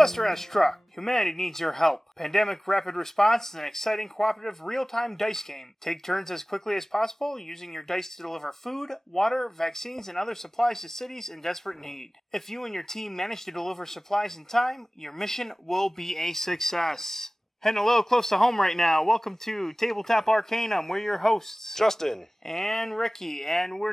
Disaster has struck. Humanity needs your help. Pandemic Rapid Response is an exciting cooperative real time dice game. Take turns as quickly as possible, using your dice to deliver food, water, vaccines, and other supplies to cities in desperate need. If you and your team manage to deliver supplies in time, your mission will be a success. Heading a little close to home right now. Welcome to Tabletop Arcanum. We're your hosts. Justin! and Ricky. And we're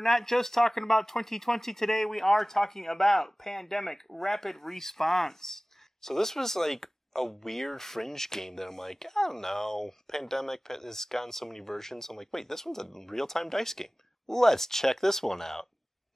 not just talking about 2020 today, we are talking about Pandemic Rapid Response. So this was like a weird fringe game that I'm like, I don't know. Pandemic has gotten so many versions. I'm like, wait, this one's a real time dice game. Let's check this one out.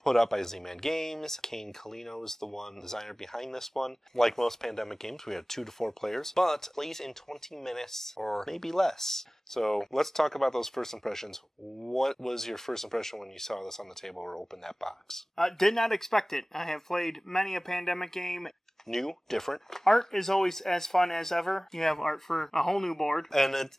Put out by Z-Man Games. Kane Klenko is the one designer behind this one. Like most pandemic games, we have two to four players, but plays in 20 minutes or maybe less. So let's talk about those first impressions. What was your first impression when you saw this on the table or opened that box? Uh, did not expect it. I have played many a pandemic game. New, different, Art is always as fun as ever. You have art for a whole new board. And it,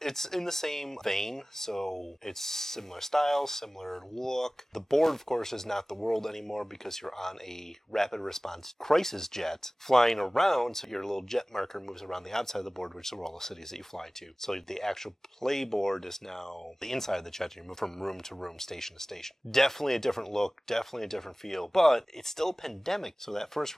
it's in the same vein, so it's similar style, similar look. The board, of course, is not the world anymore because you're on a rapid response crisis jet flying around. So your little jet marker moves around the outside of the board, which are all the cities that you fly to. So the actual play board is now the inside of the jet. You move from room to room, station to station. Definitely a different look, definitely a different feel, but it's still a pandemic. So that first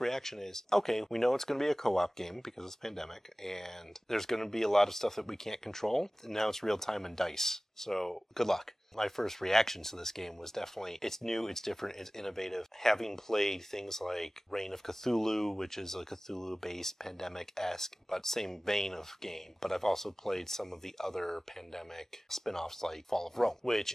reaction is okay, we know it's going to be a co op game because it's pandemic, and there's going to be a lot of stuff that we can't control. And now it's real time and dice. So good luck. My first reaction to this game was definitely it's new, it's different, it's innovative. Having played things like Reign of Cthulhu, which is a Cthulhu based pandemic esque, but same vein of game. But I've also played some of the other pandemic spin offs like Fall of Rome, which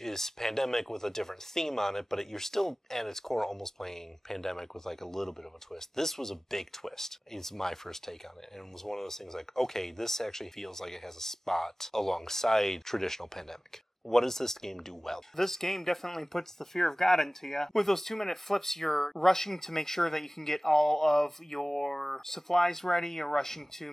is pandemic with a different theme on it, but it, you're still at its core almost playing pandemic with like a little bit of a twist. This was a big twist. It's my first take on it. And it was one of those things like, okay, this actually feels like it has a spot alongside traditional pandemic. What does this game do well? This game definitely puts the fear of God into you. With those two minute flips, you're rushing to make sure that you can get all of your supplies ready. You're rushing to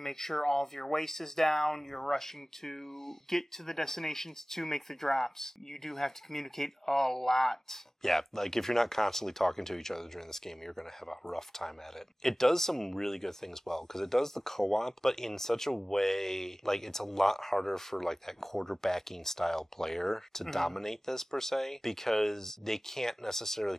make sure all of your waste is down. You're rushing to get to the destinations to make the drops. You do have to communicate a lot. Yeah, like if you're not constantly talking to each other during this game, you're going to have a rough time at it. It does some really good things well because it does the co-op, but in such a way like it's a lot harder for like that quarterbacking style player to Mhm. dominate this per se because they can't necessarily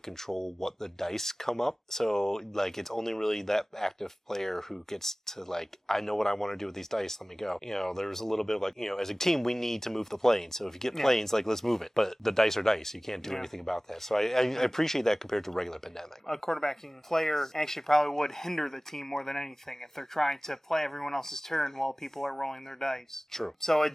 control what the dice come up. So like it's only really that active player who gets to like I know what I want to do with these dice, let me go. You know, there's a little bit of like, you know, as a team we need to move the plane. So if you get Yeah. planes, like let's move it. But the dice are dice. You can't do Yeah. anything about that. So I, I, I appreciate that compared to regular pandemic. A quarterbacking player actually probably would hinder the team more than anything if they're trying to play everyone else's turn while people are rolling their dice. True. So it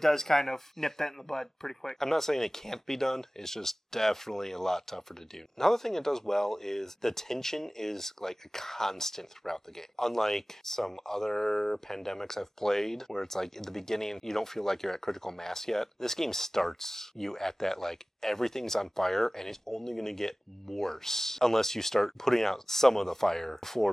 does kind of nip that in the bud pretty quick. I'm not saying it can't be done. It's just definitely a lot tougher to do. Another thing it does well is the tension is like a constant throughout the game. Unlike some other pandemics I've played, where it's like in the beginning you don't feel like you're at critical mass yet. This game starts you at that like everything's on fire and it's only going to get worse unless you start putting out some of the fire before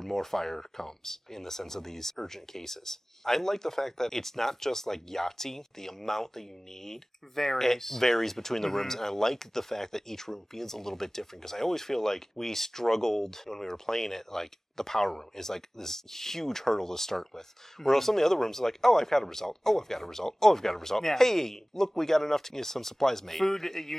more fire comes in the sense of these urgent cases. I like the fact that it's not just like Yahtzee, the amount that you need it Varies. Varies between the rooms, Mhm. and I like the fact that each room feels a little bit different because I always feel like we struggled when we were playing it. Like the power room is like this huge hurdle to start with, whereas Mhm. some of the other rooms are like, oh, I've got a result. Oh, I've got a result. Oh, I've got a result. Yeah. Hey, look, we got enough to get some supplies made. Food, you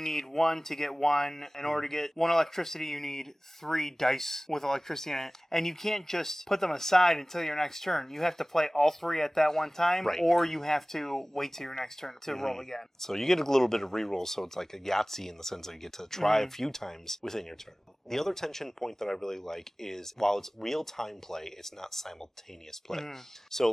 need one to get one. In order to get one electricity, you need three dice with electricity in it. And you can't just put them aside until your next turn. You have to play all three at that one time, Right. or you have to wait till your next turn to roll Mhm. again. So you get a little bit of reroll, so it's like a Yahtzee in the sense that you get to try a Mhm. few times within your turn. The other tension point that I really like is while it's real time play, it's not simultaneous play. Mhm. So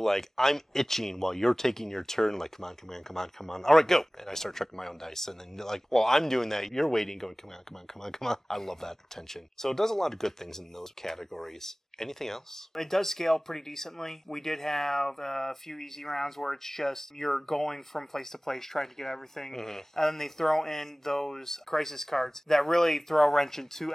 like I'm itching while you're taking your turn, like come on, come on, come on, come on. All right, go. And I start checking my own dice, and then like while I'm doing that, you're waiting, going, come on, come on, come on, come on. I love that tension. So it does a lot of good things in those categories. Anything else? It does scale pretty decently. We did have a few easy rounds where it's just you're going from place to place trying to get everything. Mhm. And then they throw in those crisis cards that really throw a wrench into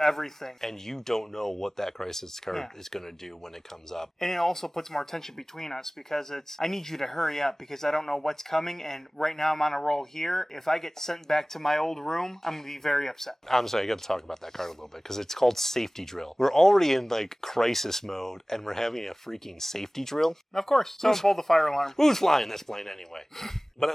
everything. And you don't know what that crisis card Yeah. is going to do when it comes up. And it also puts more tension between us because it's, I need you to hurry up because I don't know what's coming. And right now I'm on a roll here. If I get sent back to my old room, I'm going to be very upset. I'm sorry, I got to talk about that card a little bit because it's called safety drill. We're already in like crisis mode and we're having a freaking safety drill. Of course, someone pulled the fire alarm. Who's flying this plane anyway? but I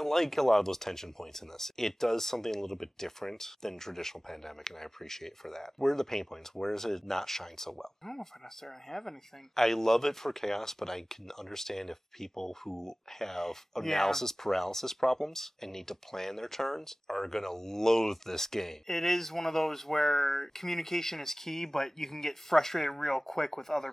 like a lot of those tension points in this. It does something a little bit different than traditional pandemic, and I appreciate for that. Where are the pain points? Where does it not shine so well? I don't know if I necessarily have anything. I love it for chaos, but I can understand if people who have Yeah. analysis paralysis problems and need to plan their turns are going to loathe this game. It is one of those where communication is key, but you can get frustrated real quick with other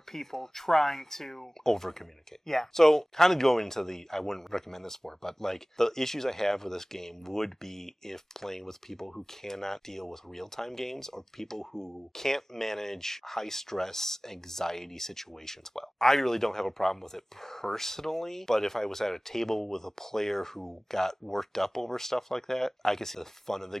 people trying to. Over communicate. Yeah. So, kind of going into the, I wouldn't recommend this for, but like the issues I have with this game would be if playing with people who cannot deal with real time games or people who can't manage high stress, anxiety situations well. I really don't have a problem with it personally, but if I was at a table with a player who got worked up over stuff like that, I could see the fun of the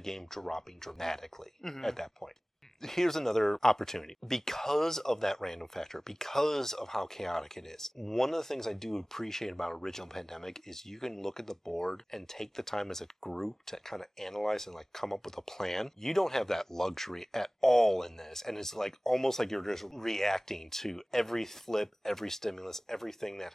game dropping dramatically Mhm. at that point here's another opportunity. Because of that random factor because of how chaotic it is one of the things i do appreciate about original pandemic is you can look at the board and take the time as a group to kind of analyze and like come up with a plan. You don't have that luxury at all in this and it's like almost like you're just reacting to every flip every stimulus everything that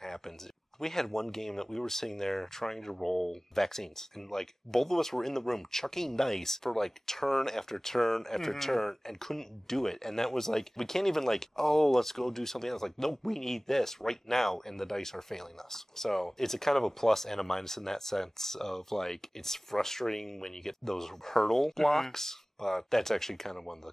happens we had one game that we were sitting there trying to roll vaccines and like both of us were in the room chucking dice for like turn after turn after Mhm. turn and couldn't do it and that was like we can't even like oh let's go do something else. Like no we need this right now and the dice are failing us. So it's a kind of a plus and a minus in that sense of like it's frustrating when you get those hurdle blocks but that's actually kind of one of the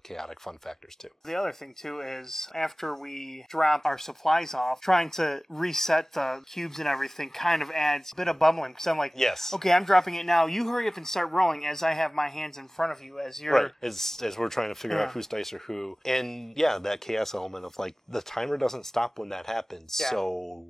chaotic fun factors too The other thing, too, is after we drop our supplies off, trying to reset the cubes and everything kind of adds a bit of bumbling Because I'm like, yes okay, I'm dropping it now. You hurry up and start rolling as I have my hands in front of you as you're. Right, as as we're trying to figure Yeah. out whose dice are who, and yeah, that chaos element of like the timer doesn't stop when that happens, Yeah. so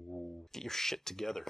get your shit together.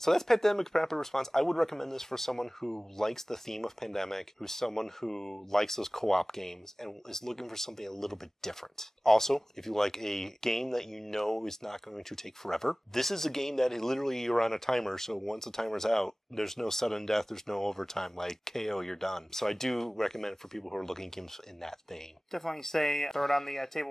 So that's Pandemic Rapid Response. I would recommend this for someone who likes the theme of Pandemic, who's someone who likes those co-op games and is looking for something a little bit different. Also, if you like a game that you know is not going to take forever, this is a game that literally you're on a timer, so once the timer's out, there's no sudden death, there's no overtime, like KO, you're done. So I do recommend it for people who are looking games in that vein. Definitely say throw it on the uh, table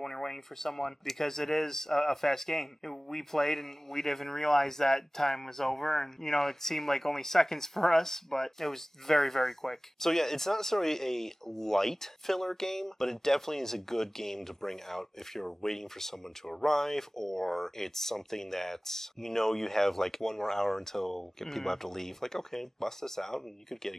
when you're waiting for someone because it is a, a fast game. We played and we didn't even realize that time was over, and you know it seemed like only seconds for us, but it was very very quick. So yeah, it's not necessarily a light filler game, but it definitely is a good game to bring out if you're waiting for someone to arrive or it's something that you know you have like one more hour until people Mhm. have to leave. Like okay, bust this out and you could get a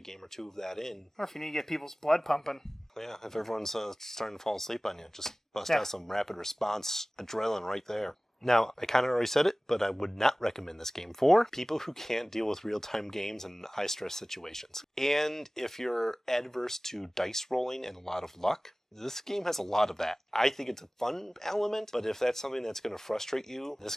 game or two of that in. Or if you need to get people's blood pumping, Yeah, if everyone's uh, starting to fall asleep on you, just bust Yeah. out some rapid response adrenaline right there. Now, I kind of already said it, but I would not recommend this game for people who can't deal with real time games and high stress situations. And if you're adverse to dice rolling and a lot of luck, this game has a lot of that. I think it's a fun element, but if that's something that's going to frustrate you, this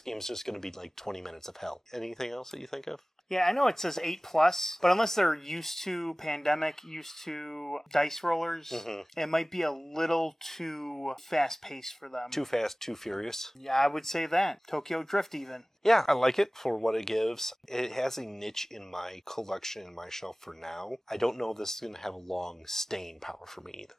game's just going to be like 20 minutes of hell. Anything else that you think of? Yeah, I know it says eight plus, but unless they're used to pandemic, used to dice rollers, Mhm. it might be a little too fast paced for them. Too fast, too furious. yeah, I would say that. Tokyo Drift, even. Yeah, I like it for what it gives. It has a niche in my collection in my shelf for now. I don't know if this is going to have a long staying power for me either.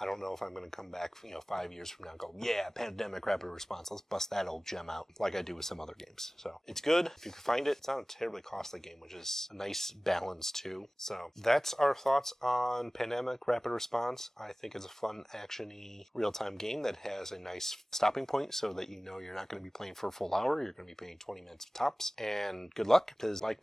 I don't know if I'm going to come back, you know, five years from now and go, yeah, pandemic rapid response. Let's bust that old gem out like I do with some other games. So it's good if you can find it. It's not a terribly costly game, which is a nice balance too. So that's our thoughts on pandemic rapid response. I think it's a fun, actiony, real-time game that has a nice stopping point so that you know you're not going to be playing for a full hour. You're going to be playing 20 minutes tops. And good luck because, like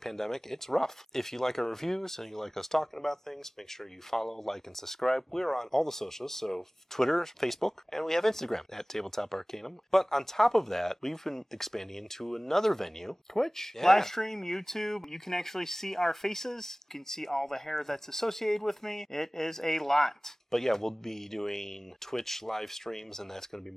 Pandemic, it's rough. If you like our reviews and you like us talking about things, make sure you follow, like, and subscribe. We're on all the socials, so Twitter, Facebook, and we have Instagram at Tabletop Arcanum. But on top of that, we've been expanding into another venue. Twitch, Yeah. live stream, YouTube. You can can actually see our faces. You can see all the hair that's associated with me. It is a lot. But yeah, we'll be doing Twitch live streams, and that's going to be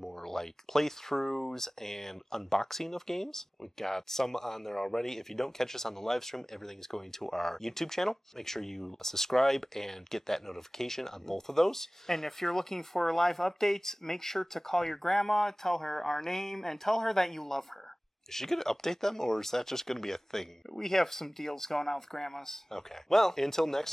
more like playthroughs and unboxing of games. We've got some on there already. If you don't catch us on the live stream, everything is going to our YouTube channel. Make sure you subscribe and get that notification on both of those. And if you're looking for live updates, make sure to call your grandma, tell her our name, and tell her that you love her. Is she going to update them, or is that just going to be a thing? We have some deals going on with grandmas. Okay. Well, until next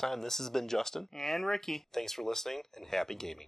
time, this has been Justin. And Ricky. Thanks for listening, and happy gaming.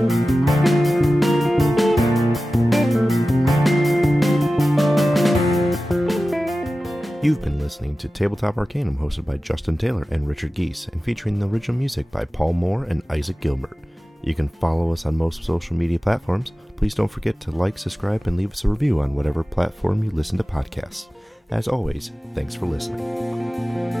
You've been listening to Tabletop Arcanum, hosted by Justin Taylor and Richard Geese, and featuring the original music by Paul Moore and Isaac Gilbert. You can follow us on most social media platforms. Please don't forget to like, subscribe, and leave us a review on whatever platform you listen to podcasts. As always, thanks for listening.